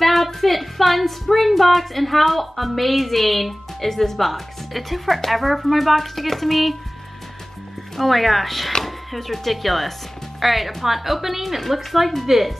FabFitFun spring box and how amazing is this box? It took forever for my box to get to me. Oh my gosh, it was ridiculous. All right, upon opening, it looks like this.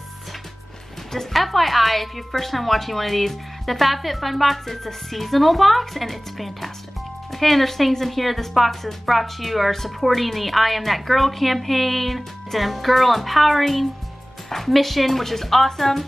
Just FYI, if you're first time watching one of these, the FabFitFun box, it's a seasonal box and it's fantastic. Okay, and there's things in here. This box is brought to you or supporting the I Am That Girl campaign. It's a girl empowering mission, which is awesome.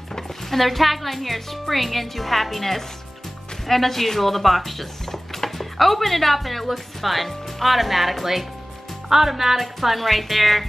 And their tagline here is spring into happiness. And as usual, the box just open it up and it looks fun automatically. Automatic fun right there.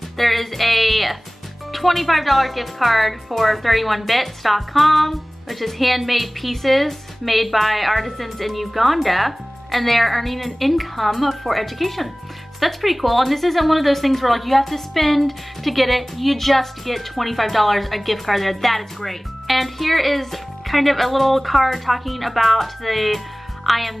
There is a $25 gift card for 31bits.com, which is handmade pieces made by artisans in Uganda, and they're earning an income for education. So that's pretty cool. And this isn't one of those things where like you have to spend to get it. You just get $25 a gift card there. That is great. And here is kind of a little card talking about the I Am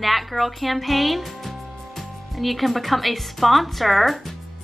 That Girl campaign. And you can become a sponsor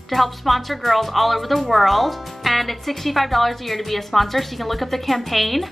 to help sponsor girls all over the world. And it's $65 a year to be a sponsor, so you can look up the campaign.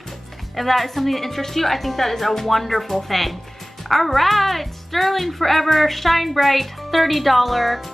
If that is something that interests you, I think that is a wonderful thing. All right, Sterling Forever Shine Bright $30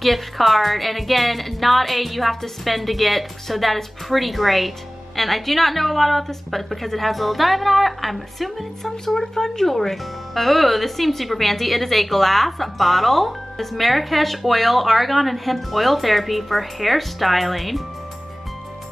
gift card. And again, not a you have to spend to get, so that is pretty great. And I do not know a lot about this, but because it has a little diamond on it, I'm assuming it's some sort of fun jewelry. Oh, this seems super fancy. It is a glass bottle. This Marrakesh oil, argan and hemp oil therapy for hairstyling.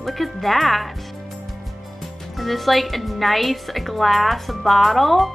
Look at that. And this like nice glass bottle.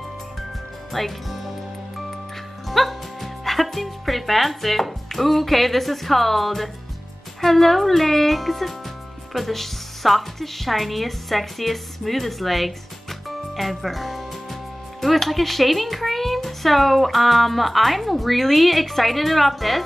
Like, that seems pretty fancy. Ooh, okay, this is called Hello Legs for the softest, shiniest, sexiest, smoothest legs ever. Ooh, it's like a shaving cream. So um, I'm really excited about this.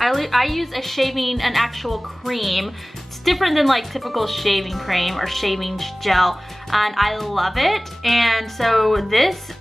I, I use a shaving, an actual cream. It's different than like typical shaving cream or shaving gel. And I love it. And so this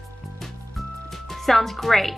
sounds great.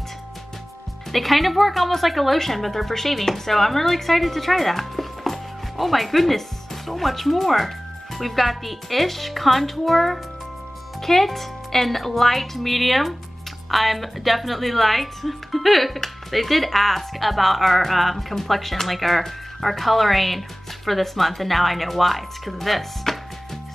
They kind of work almost like a lotion, but they're for shaving. So I'm really excited to try that. Oh my goodness, so much more. We've got the Ish Contour Kit in light medium. I'm definitely light. they did ask about our um, complexion, like our, our coloring for this month, and now I know why. It's because of this.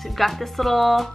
So we've got this little.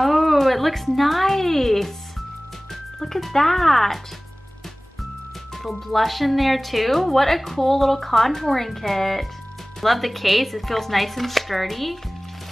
Oh, it looks nice. Look at that. Little blush in there too. What a cool little contouring kit. Love the case, it feels nice and sturdy.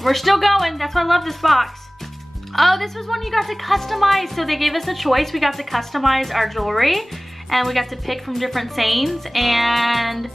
We're still going, that's why I love this box. Oh, this was one you got to customize. So they gave us a choice. We got to customize our jewelry and we got to pick from different sayings and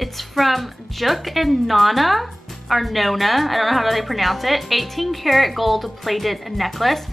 it's from Juk and Nana, or Nona, I don't know how they pronounce it, 18 karat gold plated necklace.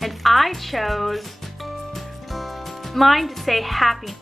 And I chose mine to say happy.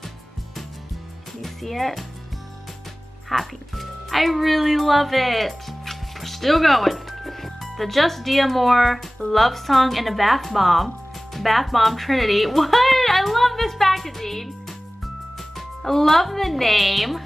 Can you see it? Happy. I really love it. We're still going. The Just Diamore Love Song and a Bath Bomb. Bath Bomb Trinity. What? I love this packaging. I love the name.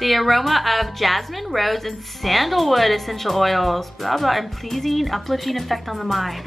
The aroma of jasmine, rose, and sandalwood essential oils. Blah, blah, and pleasing, uplifting effect on the mind.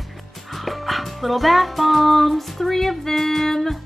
Little bath bombs, three of them.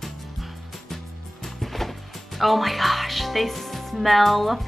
Oh my gosh, they smell.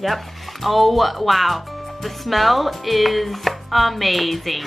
Yep. Oh, wow. The smell is amazing.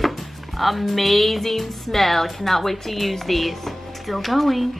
Amazing smell. Cannot wait to use these. Still going.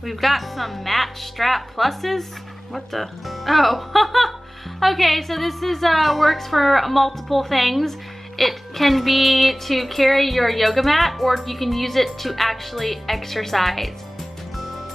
We've got some match strap pluses. What the? Oh. okay, so this is uh, works for multiple things. It can be to carry your yoga mat or you can use it to actually exercise.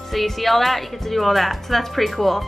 So you see all that? You get to do all that. So that's pretty cool.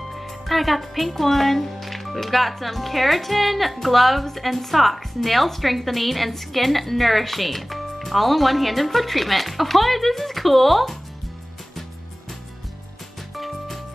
And I got the pink one. We've got some keratin gloves and socks, nail strengthening and skin nourishing. All in one hand and foot treatment. What? This is cool.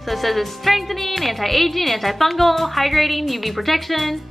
So it says it's strengthening, anti-aging, antifungal, hydrating, UV protection.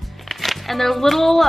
And they're little,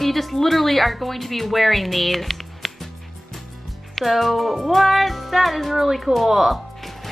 you just literally are going to be wearing these. So what? That is really cool.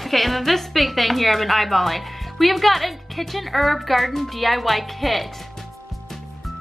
Okay, and then this big thing here I've been eyeballing. We have got a kitchen herb garden DIY kit.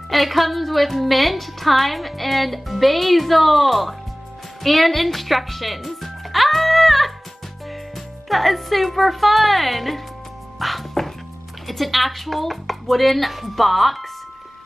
And it comes with mint, thyme, and basil. And instructions. Ah! That is super fun. It's an actual wooden box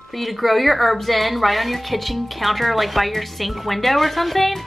for you to grow your herbs in right on your kitchen counter, like by your sink window or something,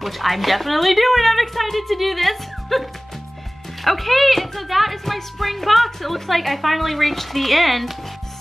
which I'm definitely doing. I'm excited to do this. okay, so that is my spring box. It looks like I finally reached the end.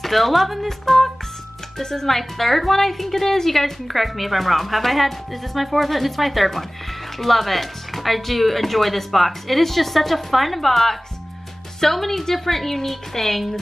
Still loving this box. This is my third one, I think it is. You guys can correct me if I'm wrong. Have I had, is this my fourth one? It's my third one. Love it. I do enjoy this box. It is just such a fun box. So many different unique things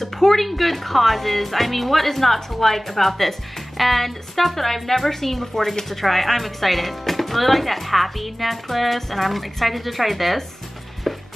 supporting good causes. I mean, what is not to like about this? And stuff that I've never seen before to get to try. I'm excited. I really like that happy necklace and I'm excited to try this.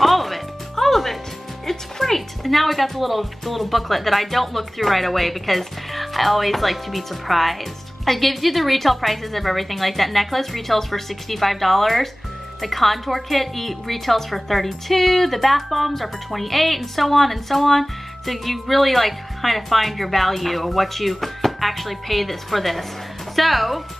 All of it, all of it. It's great. And now we got the little, the little booklet that I don't look through right away because I always like to be surprised. It gives you the retail prices of everything. Like that necklace retails for $65. The contour kit retails for $32. The bath bombs are for $28, and so on and so on. So you really like kind of find your value or what you actually pay this for this. So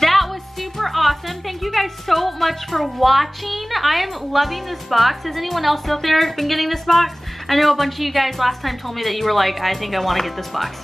that was super awesome. Thank you guys so much for watching. I am loving this box. Has anyone else out there been getting this box? I know a bunch of you guys last time told me that you were like, I think I want to get this box.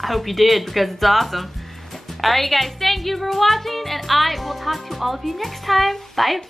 I hope you did because it's awesome. All right, guys, thank you for watching, and I will talk to all of you next time. Bye.